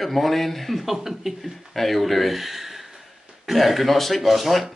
Good morning. Morning. How you all doing? Yeah, good night's sleep last night.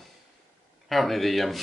Apparently the um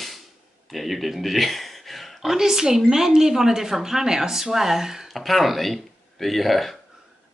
Yeah, you didn't, did you? Honestly, men live on a different planet, I swear. Apparently the uh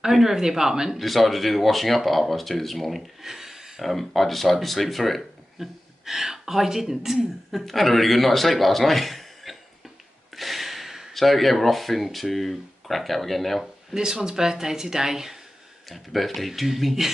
Owner of the apartment. decided to do the washing up at half past two this morning. Um, I decided to sleep through it. I didn't. I had a really good night's sleep last night. so yeah, we're off into Krakow again now. This one's birthday today. Happy birthday to me.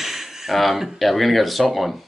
um, yeah, we're going to go to Salt Mine.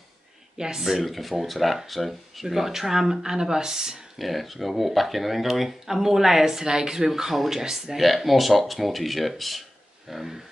Yes. Really looking forward to that. So We've got a tram and a bus. yeah, so we're going to walk back in, I think, are we? And more layers today because we were cold yesterday. Yeah, more socks, more t-shirts. Um,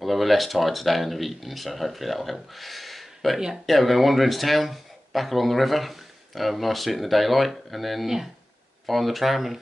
although we're less tired today and have eaten, so hopefully that'll help. But Yeah. yeah, we're going to wander into town, back along the river. Um, nice it in the daylight, and then Yeah. find the tram and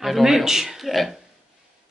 Have head a on out. Yeah.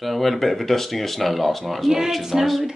So we had a bit of a dusting of snow last night as well, which is nice. snowed.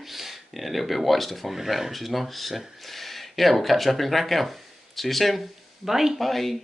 Yeah, a little bit of white stuff on the ground, which is nice. So, yeah, we'll catch up in Krakow. See you soon. Bye. Bye.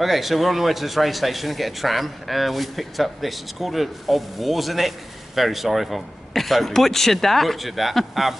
Okay, so we're on the way to the train station to get a tram, and we picked up this. It's called an Obwarzanek. Very sorry if I'm totally Butchered that. butchered that. Um,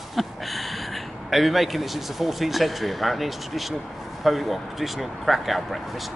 they've been making it since the 14th century. Apparently, it's traditional, well, traditional Krakow breakfast,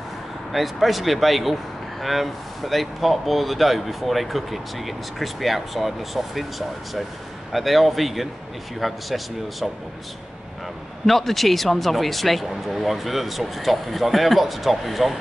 and it's basically a bagel, um, but they part boil the dough before they cook it, so you get this crispy outside and a soft inside. So uh, they are vegan if you have the sesame or the salt ones. Um, Not the cheese ones, not the obviously. cheese ones or ones with other sorts of toppings on. They have lots of toppings on,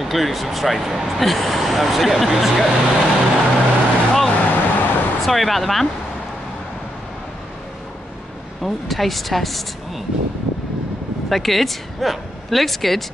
including some strange ones. um, so yeah, good to go. Oh, sorry about the van. Oh, taste test. Is that good? Yeah. Looks good.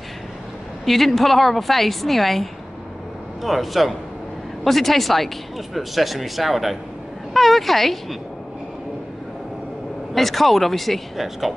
You didn't pull a horrible face, anyway. No, it's um, What's it taste like? it's a bit of sesame sourdough. Oh, okay. It's cold, obviously. Yeah, it's cold.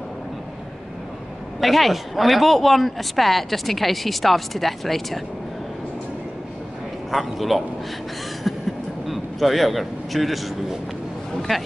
Okay, nice. And we bought one a spare just in case he starves to death later. Happens a lot. Mm, So yeah, we're going to chew this as we walk. Okay.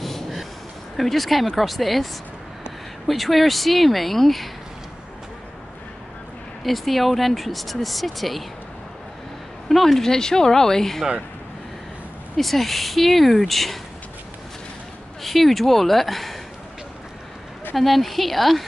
So we just came across this, which we're assuming is the old entrance to the city. We're not 100% sure, are we? No. It's a huge, huge wallet. And then here,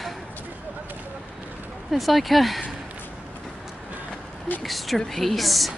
there's like a extra piece.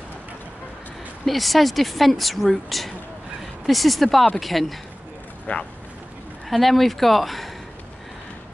And It says defence route. This is the Barbican. Yeah. And then we've got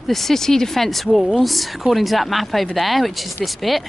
the city defence walls, according to that map over there, which is this bit,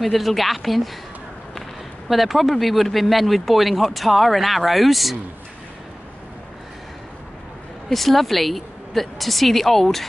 with a little gap in, where there probably would have been men with boiling hot tar and arrows. Hmm. It's lovely that, to see the old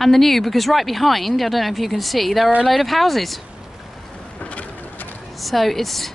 and the new, because right behind, I don't know if you can see, there are a load of houses. So it's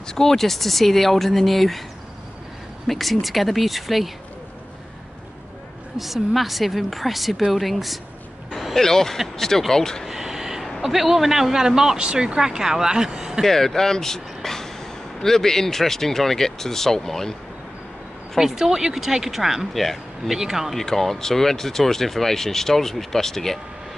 it's gorgeous to see the old and the new mixing together beautifully. There's some massive, impressive buildings. Hello. Still cold. A bit warmer now. We've had a march through Krakow. There. yeah. Um, a little bit interesting trying to get to the salt mine. We thought you could take a tram. yeah. But you can't. You can't. So we went to the tourist information. She told us which bus to get.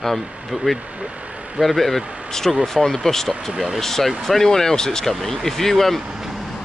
Um, but we'd, we had a bit of a struggle to find the bus stop, to be honest. So for anyone else that's coming, if you um,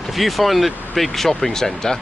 if you find the big shopping centre,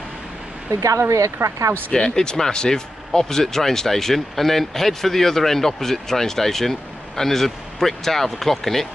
The Galleria Krakowski. Yeah, it's massive, opposite train station, and then head for the other end opposite train station, and there's a brick tower with a clock in it,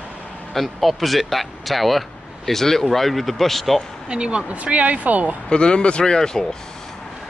and opposite that tower is a little road with the bus stop And you want the 304, for the number 304.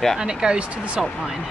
Yeah. and it goes to the salt mine.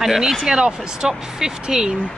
And Yeah. you need to get off at stop 15,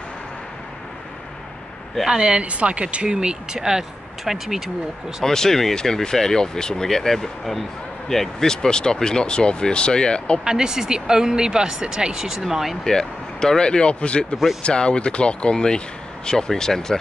Yeah. and then it's like a two meter, uh, 20 meter walk or something. I'm assuming it's going to be fairly obvious when we get there, but um, yeah, this bus stop is not so obvious. So yeah, And this is the only bus that takes you to the mine. yeah, directly opposite the brick tower with the clock on the shopping centre.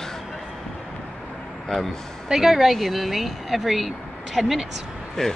Um, They go regularly every 10 minutes. Yeah.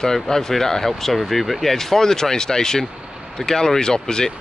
So hopefully that'll help some of you. But yeah, just find the train station, the gallery's opposite,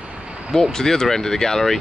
walk to the other end of the gallery,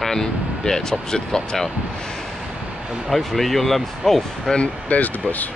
and yeah, it's opposite the clock tower. And hopefully you'll um oh, and there's the bus.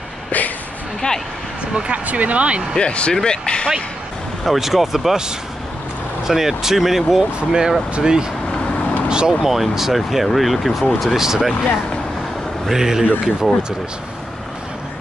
Okay, so we'll catch you in the mine. Yeah, see you in a bit. Bye. Oh, we just got off the bus. It's only a two minute walk from there up to the salt mine. So yeah, really looking forward to this today. Yeah. Really looking forward to this.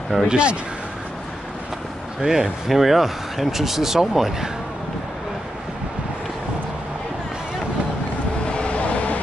Uh, we just. So yeah, here we are, entrance to the salt mine.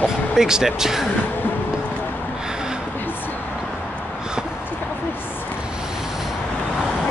Oh, big steps. Ticket office.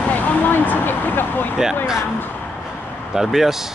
Okay, online ticket pickup point Yeah. all the way around. That'll be us.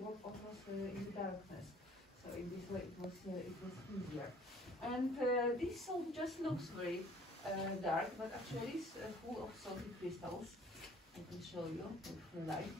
Across uh, in the darkness. So in this way it was it was easier. And uh, this salt just looks very uh, dark, but actually it's uh, full of salty crystals. I can show you with light.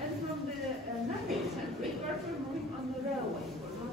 And from the uh, 19th century, water moving on the railway,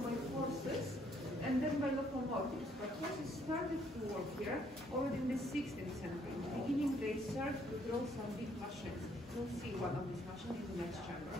by horses, and then by locomotives. But horses started to work here already in the 16th century. In the beginning, they started to draw some big machines. You'll see what these machines in the next chamber.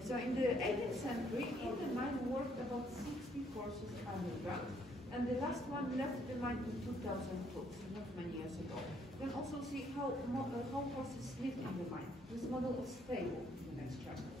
So in the 18th century, in the mine worked about 60 horses underground. And the last one left the mine in 2002, so not many years ago. Then also see how, uh, how horses live in the mine. This model of stable in the next chapter.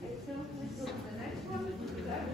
Okay, so let's go to the next one. There.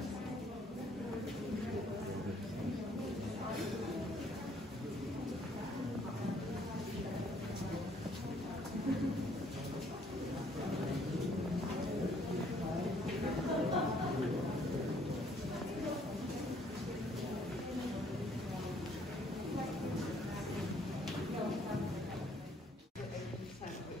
the 18th century.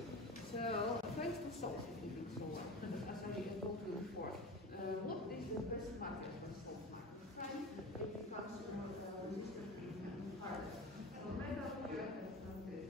So, thanks to salt keeping so well, as I told you before. Uh, what is the best market for salt mine? In France, it becomes more uh, recently harder. So, mega here has not the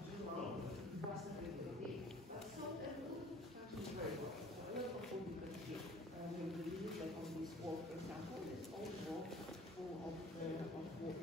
usual vast availability, but salt and wood functions very well. So, a lot of wood you can see. Uh, when you use it, like on this wall, for example, this old wall full of, uh, of wood.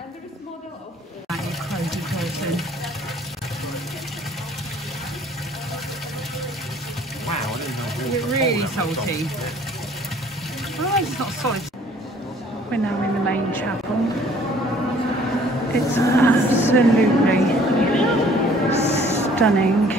And there is model of uh, Is it really salty? Oh, it's not solid. We're now in the main chapel. It's absolutely stunning.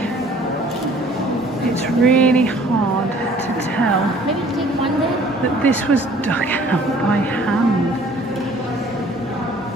It's really hard to tell that this was dug out by hand.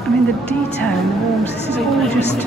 I mean, the detail in the walls, this is all just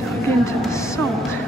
dug into the salt.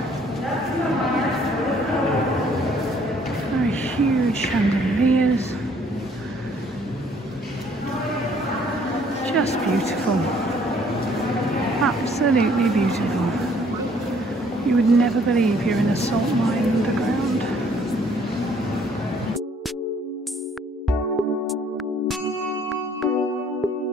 Huge chandeliers. Just beautiful. Absolutely beautiful. You would never believe you're in a salt mine underground.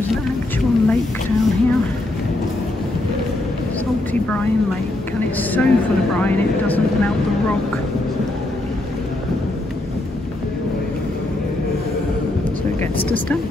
Is an actual lake down here. Salty brine lake, and it's so full of brine it doesn't melt the rock. So it gets to stay.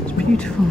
It's beautiful.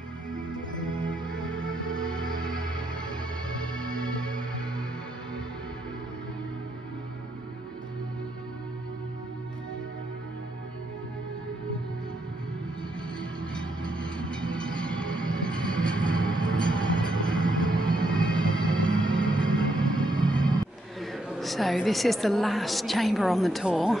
So this is the last chamber on the tour.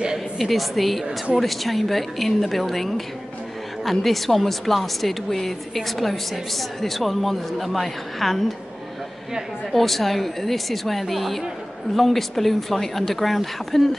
It is the tallest chamber in the building and this one was blasted with explosives. This one wasn't on my hand. Also, this is where the longest balloon flight underground happened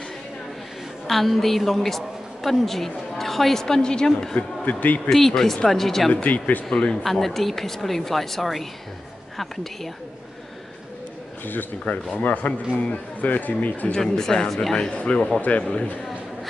and the longest bungee, highest bungee jump, The, the deepest, Deepest bungee and jump. the deepest balloon and the deepest balloon flight. Sorry, happened here. Which is just incredible. And we're 130 meters 130, underground, and they flew a hot air balloon.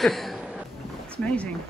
It's amazing.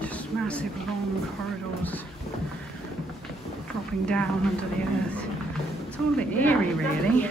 Just massive long corridors dropping down under the earth. It's all a bit eerie, really.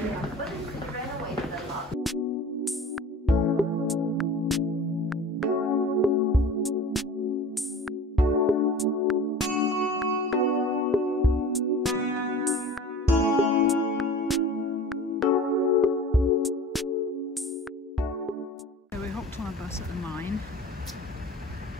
On a bus at the mine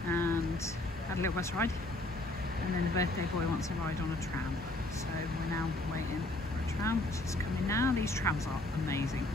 and had a little bus ride. And then the birthday boy wants a ride on a tram. So we're now waiting for a tram, which is coming now. These trams are amazing.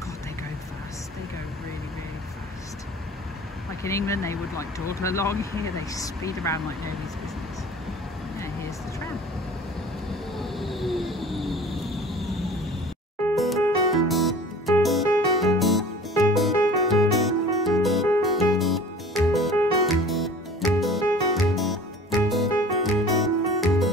God, they go fast. They go really, really fast. Like in England, they would like dawdle along. Here, they speed around like nobody's business.